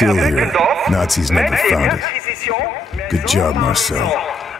Attention Notre allié Still here. Nazis never found it. Good job, Marcel.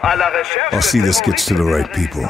à la recherche I'll see this gets to the right people.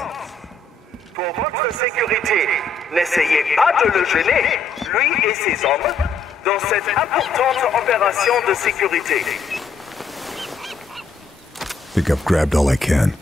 Pour votre sécurité, n'essayez pas de le gêner, lui et ses hommes, dans cette importante opération de sécurité. Think I've grabbed all I can.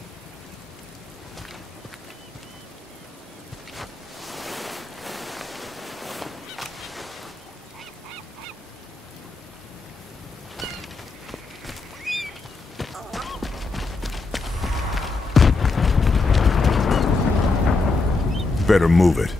Better move it.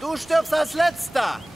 Du stirbst als letzter!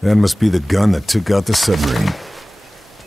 That must be the gun that took out the submarine.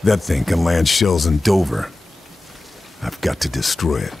That thing can land shells in Dover. I've got to destroy it.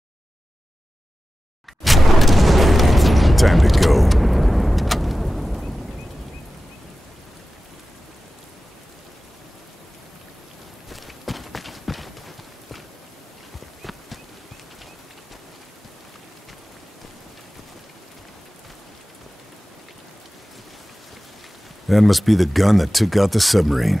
That must be the gun that took out the submarine.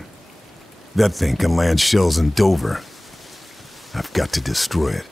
That thing can land shells in Dover. I've got to destroy it.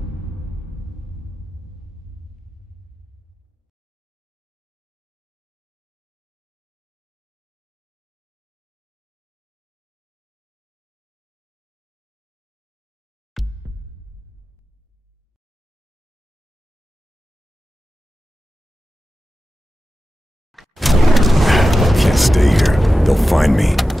Find me.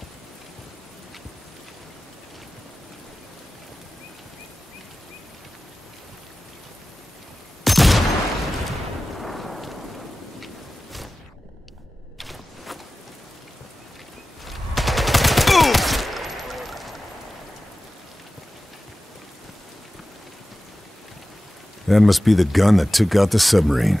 That must be the gun that took out the submarine.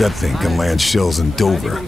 That thing can land shells in Dover.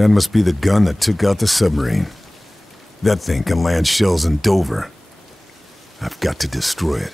That must be the gun that took out the submarine. That thing can land shells in Dover. I've got to destroy it.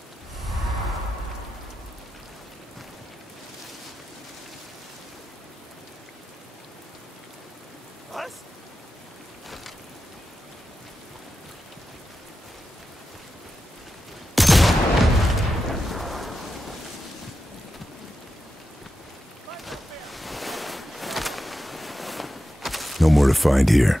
No more to find here.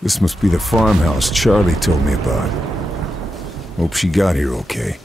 This must be the farmhouse Charlie told me about. Hope she got here okay.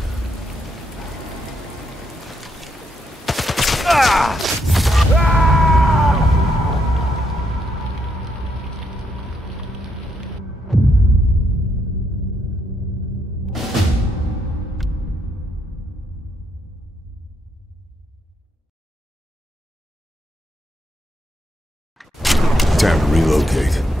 Time to relocate.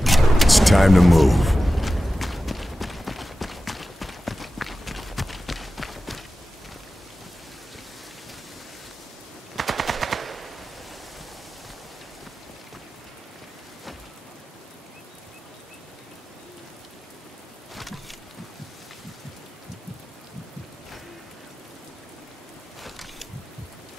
It's time to move.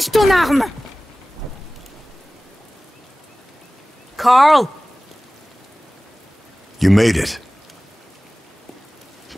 Lâche ton arme Karl, You made it.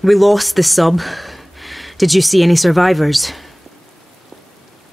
we lost the sub. Did you see any survivors?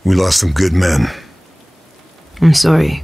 We lost some good men. I'm sorry.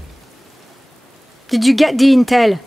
Did you get the intel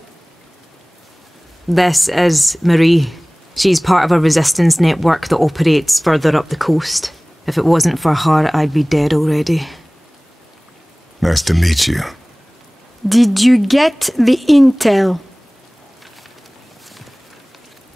This is Marie. She's part of a resistance network that operates further up the coast. If it wasn't for her, I'd be dead already. Nice to meet you. Did you get the intel?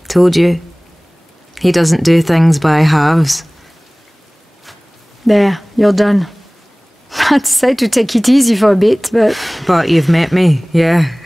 Told you. He doesn't do things by halves. There, you're done. I'd say to take it easy for a bit, but But you've met me, yeah.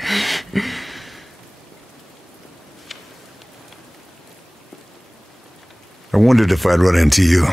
I wondered if I'd run into you.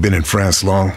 Been in France long?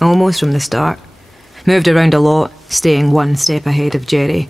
Almost from the start. Moved around a lot, staying one step ahead of Jerry.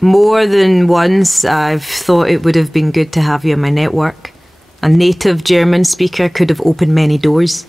More than once, I've thought it would have been good to have you in my network. A native German speaker could have opened many doors.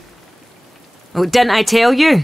Oh, didn't I tell you?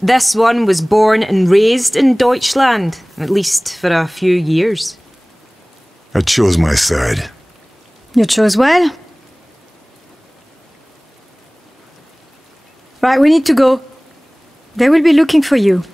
This one was born and raised in Deutschland, at least for a few years. I chose my side. you chose well. Right, we need to go. They will be looking for you.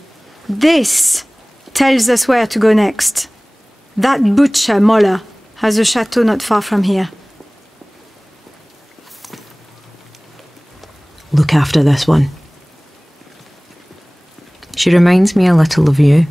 This tells us where to go next. That butcher, Moller, has a chateau not far from here. Look after this one. She reminds me a little of you.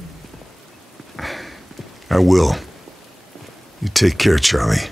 I will. You take care, Charlie.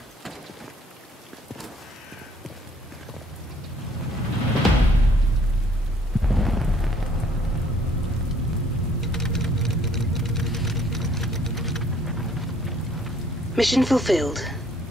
Mission fulfilled.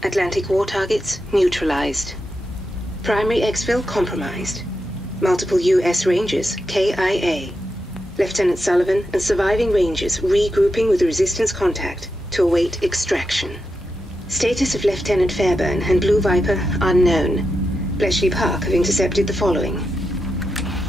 Atlantic Wall targets neutralized. Primary exfil compromised. Multiple U.S. Rangers, KIA. Lieutenant Sullivan and surviving Rangers regrouping with resistance contact to await extraction. Status of Lieutenant Fairburne and Blue Viper unknown. Bletchley Park have intercepted the following.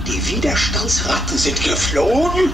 Die Widerstandsratten sind geflohen?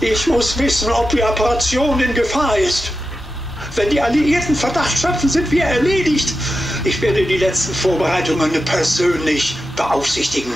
Ich muss wissen, ob die Operation in Gefahr ist. Wenn die Alliierten Verdacht schöpfen, sind wir erledigt. Ich werde die letzten Vorbereitungen persönlich beaufsichtigen.